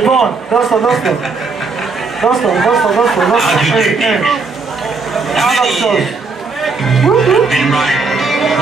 Λοιπόν, δώσ' το, δώσ' το. Δώσ' το, δώσ' το, δώσ' το, δώσ' το. Ε, ε. Άλλο αυτός.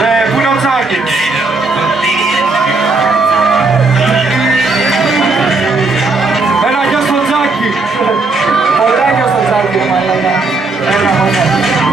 Ε, πού είναι ο Τσάκης; Ένα γιο στο Τσάκη. Πολλά γιος στο τσάκι, ρε μαλάκα. Έλα, μόνο.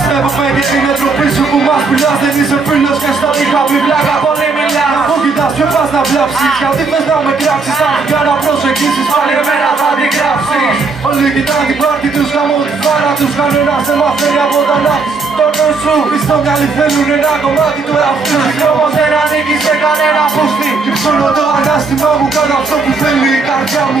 Σε πιστεύω παιδί είναι τροπή σου που μας πουλάς Δεν είσαι φίλος και στο είχα πει πλάκα. Πολύ μιλάς. Αφού κοιτάς ποιο πας να βλάψεις. Γιατί θες να με κράξεις Αν για να προσεγγίσεις. Πάλι εμένα θα την γράψεις. Όλοι κοιτάνε την πάρτι τους γάμω τη φάρα τους Κανένας δεν μαθαίνει από τα λάθη. Το νου σου. Οι στο μυαλί θέλουν ένα κομμάτι του εαυτού. Τους Κι όμως δεν ανήκει σε κανένα πούστη. Κυψώνω το ανάστημά μου Κάνω αυτό που θέλει η καρδιά μου.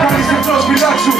Κάνεις εχθρός φυλάξου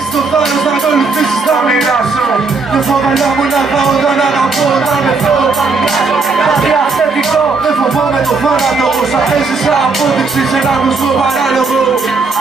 έχεις το θάρρος να ακολουθήσεις τα μοίρα σου Δεν φοβάμαι μου να πάω όταν αγαπώ Όταν με φω, όταν μοιάζω Κάτι αυθεντικό Δεν φοβάμαι το θάνατο. Όσα έζησα απόδειξη σε έναν κόσμο παράλογο.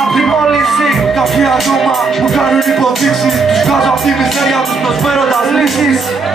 Απ' τη μόλυνση Κάποιοι άτομα που κάνουν υποδείξεις Τους βγάζω απ' τη μιζέρια τους προσφέροντας λύσεις Θέλω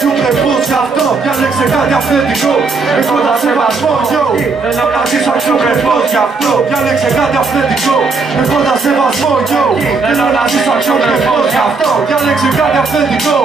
να ζήσω αξιοπρεπώς γι' αυτό Διάλεξε κάτι αυθεντικό Έχοντας σεβασμό, yo Θέλω να ζήσω αξιοπρεπώς γι' αυτό Διάλεξε κάτι αυθεντικό Έχοντας σεβασμό, yo Θέλω να ζήσω αξιοπρεπώς γι' αυτό Διάλεξε κάτι αυθεντικό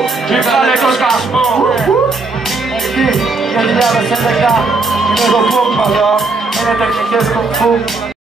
Βγάλε το σκασμό. Εκεί. 2011. Είναι το ποπ, μαλά. Είναι τεχνικές κομφού.